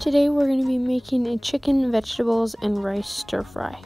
Today we're going to be making a chicken, vegetables, and rice stir fry.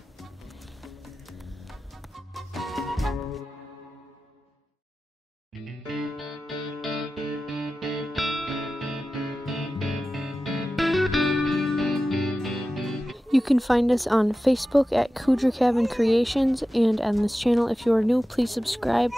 You can find us on Facebook at Kudra Cabin Creations and on this channel. If you are new, please subscribe,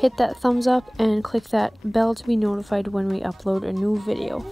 hit that thumbs up, and click that bell to be notified when we upload a new video.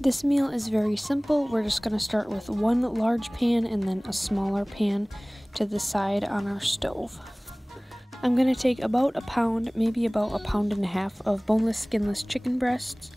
This meal is very simple. We're just going to start with one large pan and then a smaller pan to the side on our stove. I'm going to take about a pound, maybe about a pound and a half of boneless, skinless chicken breasts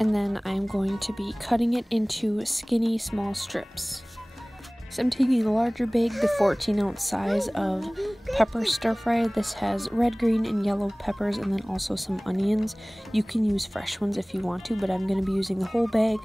and then I'm going to be cutting it into skinny small strips. So I'm taking a larger bag, the 14 ounce size of pepper stir fry. This has red, green, and yellow peppers and then also some onions. You can use fresh ones if you want to, but I'm going to be using the whole bag,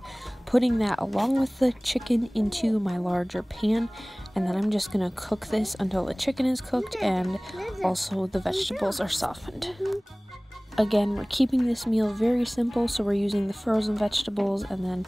putting that along with the chicken into my larger pan, and then I'm just going to cook this until the chicken is cooked and also the vegetables are softened. Again, we're keeping this meal very simple, so we're using the frozen vegetables, and then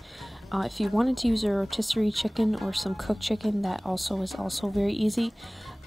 uh, if you wanted to use a rotisserie chicken or some cooked chicken, that also is also very easy.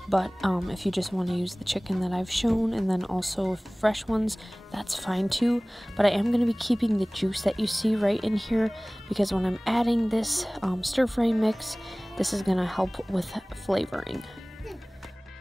But um, if you just want to use the chicken that I've shown and then also fresh ones, that's fine too. But I am going to be keeping the juice that you see right in here because when I'm adding this um, stir fry mix, this is going to help with flavoring.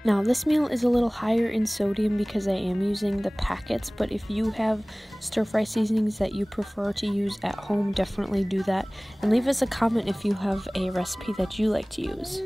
Now this meal is a little higher in sodium because I am using the packets, but if you have stir fry seasonings that you prefer to use at home, definitely do that. And leave us a comment if you have a recipe that you like to use.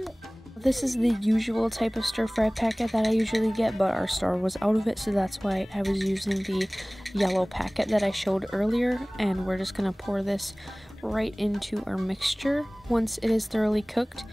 This is the usual type of stir fry packet that I usually get, but our store was out of it, so that's why I was using the yellow packet that I showed earlier. And we're just going to pour this right into our mixture once it is thoroughly cooked.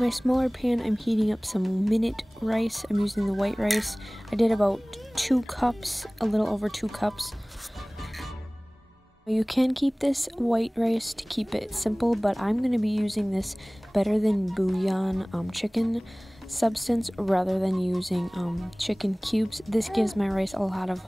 My smaller pan, I'm heating up some minute rice. I'm using the white rice. I did about two cups, a little over two cups. You can keep this white rice to keep it simple, but I'm going to be using this better than bouillon um, chicken substance rather than using um, chicken cubes. This gives my rice a lot of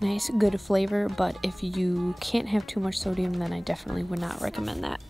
nice, good flavor, but if you can't have too much sodium, then I definitely would not recommend that.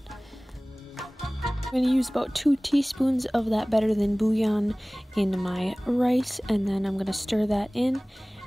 I'm going to use about two teaspoons of that better than bouillon in my rice and then I'm going to stir that in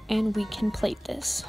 and we can plate this.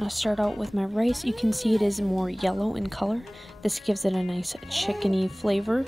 I'll start out with my rice. You can see it is more yellow in color. This gives it a nice chickeny flavor.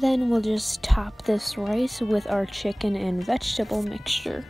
Then we'll just top this rice with our chicken and vegetable mixture.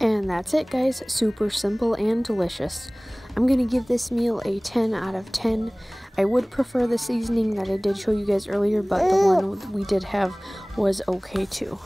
And that's it guys, super simple and delicious. I'm going to give this meal a 10 out of 10. I would prefer the seasoning that I did show you guys earlier, but the one we did have was okay too.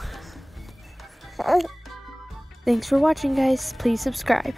Thanks for watching guys, please subscribe.